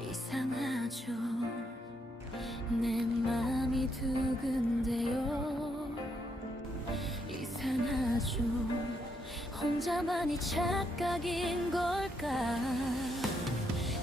이상하죠. 내 맘이 두근데요. 이상하죠. 혼자만이 착각인 걸까?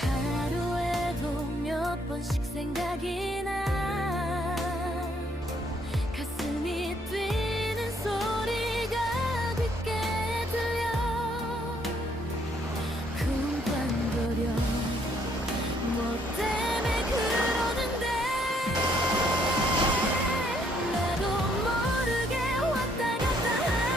하루에도 몇 번씩 생각이 나.